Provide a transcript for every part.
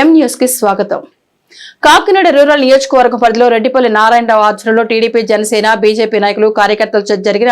ఎం న్యూస్కి స్వాగతం. కాకినాడ రూరల్ నియోజకవర్గం పరిధిలో రెడ్డిపల్లి నారాయణరావు ఆధ్వర్యంలో టీడీపీ జనసేన బీజేపీ నాయకులు కార్యకర్తలతో జరిగిన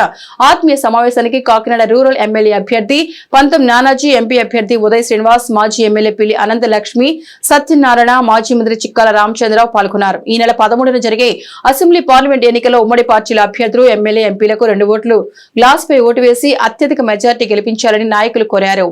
ఆత్మీయ సమావేశానికి కాకినాడ రూరల్ ఎమ్మెల్యే అభ్యర్థి పంతం నానాజీ ఎంపీ అభ్యర్థి ఉదయ్ శ్రీనివాస్ మాజీ ఎమ్మెల్యే పిల్లి అనంతలక్ష్మి సత్యనారాయణ మాజీ మంత్రి చిక్కాల రామచంద్రరావు పాల్గొన్నారు. ఈ నెల పదమూడున జరిగే అసెంబ్లీ పార్లమెంట్ ఎన్నికల్లో ఉమ్మడి పార్టీల అభ్యర్థులు ఎమ్మెల్యే ఎంపీలకు రెండు ఓట్లు గ్లాస్ పై ఓటు వేసి అత్యధిక మెజార్టీ గెలిపించాలని నాయకులు కోరారు.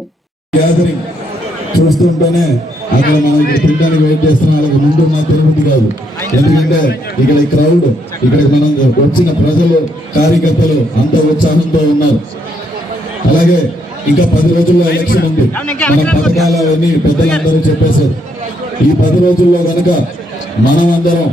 చూస్తుంటేనే అక్కడ మనం ఇక్కడ తినడానికి వెయిట్ చేస్తున్న వాళ్ళకి ముందు నా తిరుపతి కాదు. ఎందుకంటే ఇక్కడ క్రౌడ్ ఇక్కడ మనం వచ్చిన ప్రజలు కార్యకర్తలు అంత ఉత్సాహంతో ఉన్నారు. అలాగే ఇంకా పది రోజుల్లో ఎలక్షన్ ఉంది. మన పథకాలు అవన్నీ పెద్దలందరూ చెప్పేశారు. ఈ పది రోజుల్లో కనుక మనం అందరం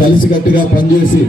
కలిసికట్టుగా పనిచేసి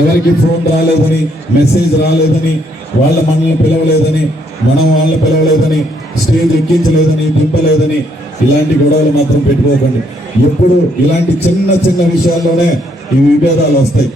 ఎవరికి ఫోన్ రాలేదని మెసేజ్ రాలేదని వాళ్ళ మనల్ని పిలవలేదని మనం వాళ్ళని పిలవలేదని స్టేజ్ ఎక్కించలేదని దింపలేదని ఇలాంటి గొడవలు మాత్రం పెట్టుకోకండి. ఎప్పుడు ఇలాంటి చిన్న చిన్న విషయాల్లోనే ఈ విభేదాలు వస్తాయి.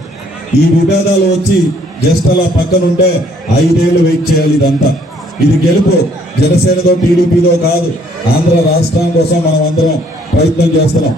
ఈ విభేదాలు వచ్చి జస్ట్ అలా పక్కనుంటే ఐదేళ్ళు వెయిట్ చేయాలి ఇదంతా. ఇది గెలుపు. జనసేనతో టీడీపీతో కాదు. ఆంధ్ర రాష్ట్రం కోసం మనం అందరం ప్రయత్నం చేస్తున్నాం.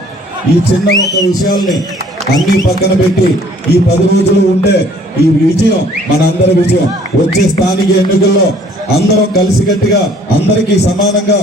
ఈ చిన్న ఒక విషయాల్ని అన్ని పక్కన పెట్టి ఈ పది రోజులు ఉంటే ఈ విజయం మనందరి విజయం. వచ్చే స్థానిక ఎన్నికల్లో అందరం కలిసికట్టుగా అందరికీ సమానంగా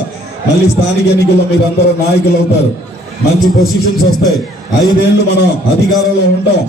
మళ్ళీ స్థానిక ఎన్నికల్లో మీరు అందరూ నాయకులు అవుతారు. మంచి పొజిషన్స్ వస్తాయి. ఐదేళ్ళు మనం అధికారంలో ఉంటాం.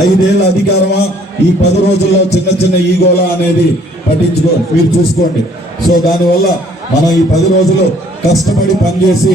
ఐదేళ్ళ అధికారమా? ఈ పది రోజుల్లో చిన్న చిన్న ఈగోలా అనేది పట్టించుకో మీరు చూసుకోండి. సో దానివల్ల మనం ఈ పది రోజులు కష్టపడి పనిచేసి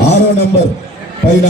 ఆరో నెంబర్ పైన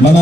మన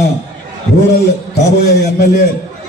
రూరల్ కాబోయే ఎమ్మెల్యే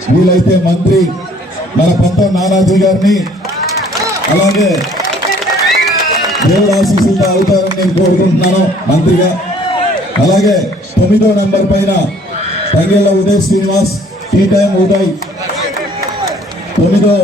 వీలైతే మంత్రి మన పంతం నానాజీ గారిని అలాగే దేవుడు ఆశీస్సులతో అవుతారని నేను కోరుకుంటున్నాను మంత్రిగా. అలాగే తొమ్మిదో నెంబర్ పైన తంగేళ్ళ ఉదయ్ శ్రీనివాస్ టీ టైం ఉదయ్. తొమ్మిదో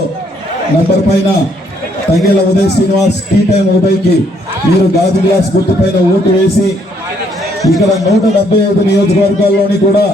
నెంబర్ పైన తంగేళ్ళ ఉదయ్ శ్రీనివాస్ టీ టైం ఉదయ్కి మీరు గాజు గ్లాస్ గుర్తుపైన ఓటు వేసి ఇక్కడ నూట డెబ్బై ఐదు నియోజకవర్గాల్లోని కూడా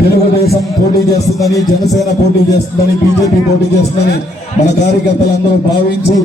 తెలుగుదేశం పోటీ చేస్తుందని జనసేన పోటీ చేస్తుందని బీజేపీ పోటీ చేస్తుందని మన కార్యకర్తలందరూ భావించి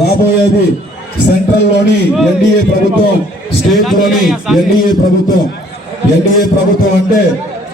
రాబోయేది సెంట్రల్లోని ఎన్డీఏ ప్రభుత్వం స్టేట్లోని ఎన్డీఏ ప్రభుత్వం. ఎన్డీఏ ప్రభుత్వం అంటే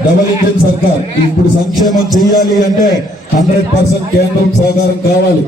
డబల్ ఇంజిన్ సర్కార్. ఇప్పుడు సంక్షేమం చేయాలి అంటే హండ్రెడ్ పర్సెంట్ కేంద్రం సహకారం కావాలి.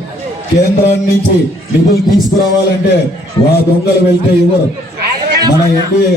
కేంద్రం నుంచి నిధులు తీసుకురావాలంటే వా దొంగలు వెళ్తే ఇవ్వరు మన ఎన్డీఏ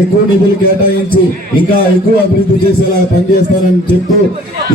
ఎక్కువ నిధులు కేటాయించి ఇంకా ఎక్కువ అభివృద్ధి చేసేలా పనిచేస్తానని చెప్తూ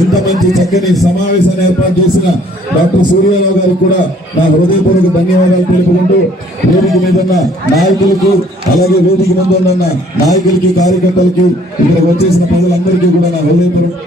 ఇంత మంచి చక్కని సమావేశాన్ని ఏర్పాటు చేసిన డాక్టర్ సూర్యారావు గారికి కూడా నా హృదయపూర్వక ధన్యవాదాలు తెలుపుకుంటూ వేదిక మీద ఉన్న నాయకులకు అలాగే వేదిక మీద ఉన్న నాయకులకి కార్యకర్తలకి ఇక్కడికి వచ్చేసిన ప్రజలందరికీ కూడా నా హృదయపూర్వక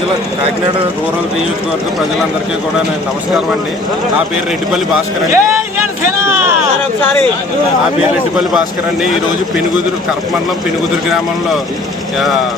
ప్రజల కాకినాడ రూరల్ నియోజకవర్గ ప్రజలందరికీ కూడా నమస్కారం అండి. నా పేరు రెడ్డిపల్లి భాస్కర్ అండి. నా పేరు రెడ్డిపల్లి భాస్కర్ అండి. ఈరోజు పెనుగుదురు కరప మండలం పెనుగుదురు గ్రామంలో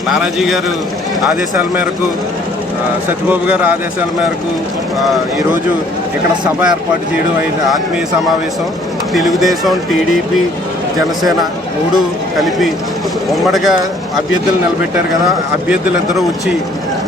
నానాజీ గారు ఆదేశాల మేరకు సత్యబాబు గారు ఆదేశాల మేరకు ఈరోజు ఇక్కడ సభ ఏర్పాటు చేయడం అయింది. ఆత్మీయ సమావేశం. తెలుగుదేశం టీడీపీ జనసేన మూడు కలిపి ఉమ్మడిగా అభ్యర్థులు నిలబెట్టారు కదా. అభ్యర్థులు ఇద్దరు వచ్చి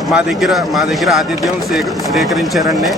మా దగ్గర మా దగ్గర ఆతిథ్యం స్వీక- స్వీకరించారండి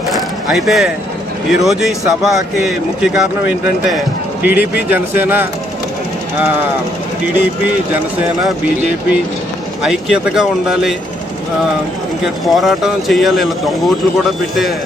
అయితే ఈరోజు ఈ సభకి ముఖ్య కారణం ఏంటంటే TDP Janasena TDP Janasena BJP ఐక్యతగా ఉండాలి. ఇంకా పోరాటం చేయాలి. ఇలా దొంగ ఓట్లు కూడా పెట్టే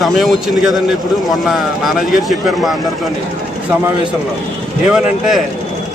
సమయం వచ్చింది కదండి ఇప్పుడు. మొన్న నానాజీ గారు చెప్పారు మా అందరితోని సమావేశంలో. ఏమనంటే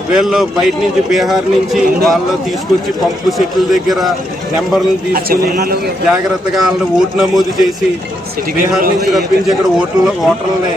వీళ్ళు బయట నుంచి బీహార్ నుంచి వాళ్ళు తీసుకొచ్చి పంపు సెట్ల దగ్గర నెంబర్లు తీసుకుని జాగ్రత్తగా వాళ్ళని ఓటు నమోదు చేసి బీహార్ నుంచి రప్పించి ఇక్కడ ఓటర్లు ఓటర్లని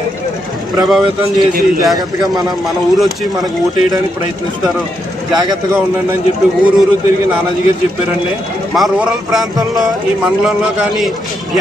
ప్రభావితం చేసి జాగ్రత్తగా మన మన ఊరు వచ్చి మనకు ఓటేయడానికి ప్రయత్నిస్తారు. జాగ్రత్తగా ఉండండి అని చెప్పి ఊరు ఊరు తిరిగి నానాజీ గారు చెప్పారండి. మా రూరల్ ప్రాంతంలో ఈ మండలంలో కానీ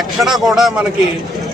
ఎక్కడా కూడా మనకి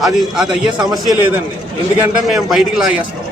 అది అది అయ్యే సమస్య లేదండి. ఎందుకంటే మేము బయటికి లాగేస్తాం.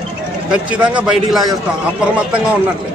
ఖచ్చితంగా బయటికి లాగేస్తాం. అప్రమత్తంగా ఉండండి.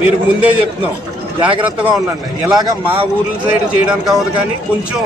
మీరు ముందే చెప్తున్నాం. జాగ్రత్తగా ఉండండి. ఇలాగ మా ఊర్ల సైడ్ చేయడానికి అవ్వదు కానీ కొంచెం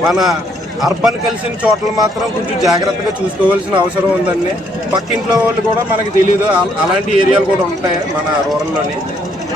మన అర్బన్ కలిసిన చోట్ల మాత్రం కొంచెం జాగ్రత్తగా చూసుకోవాల్సిన అవసరం ఉందండి. పక్కింట్లో వాళ్ళు కూడా మనకి తెలియదు అలాంటి ఏరియాలు కూడా ఉంటాయి మన రూరల్లోని.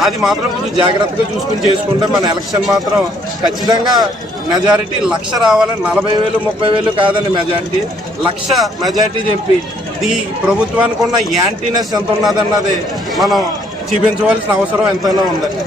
అది మాత్రం కొంచెం జాగ్రత్తగా చూసుకుని చేసుకుంటే మన ఎలక్షన్ మాత్రం ఖచ్చితంగా మెజారిటీ లక్ష రావాలని నలభై వేలు ముప్పై వేలు కాదండి మెజారిటీ. లక్ష మెజారిటీ చెప్పి ఈ ప్రభుత్వానికి ఉన్న యాంటీనెస్ ఎంత ఉన్నదన్నది మనం చూపించవలసిన అవసరం ఎంతైనా ఉందండి.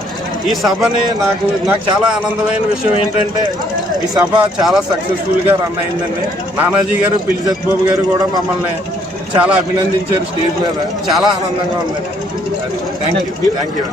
ఈ సభని నాకు నాకు చాలా ఆనందమైన విషయం ఏంటంటే ఈ సభ చాలా సక్సెస్ఫుల్గా రన్ అయిందండి. నానాజీ గారు పిల్లి సత్యబాబు గారు కూడా మమ్మల్ని చాలా అభినందించారు స్టేజ్ మీద. చాలా ఆనందంగా ఉందండి. థ్యాంక్ యూ థ్యాంక్ యూ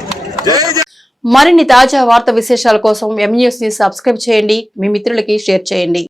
మరిన్ని తాజా వార్త విశేషాల కోసం ఎం న్యూస్ని సబ్స్క్రైబ్ చేయండి. మీ మిత్రులకి షేర్ చేయండి.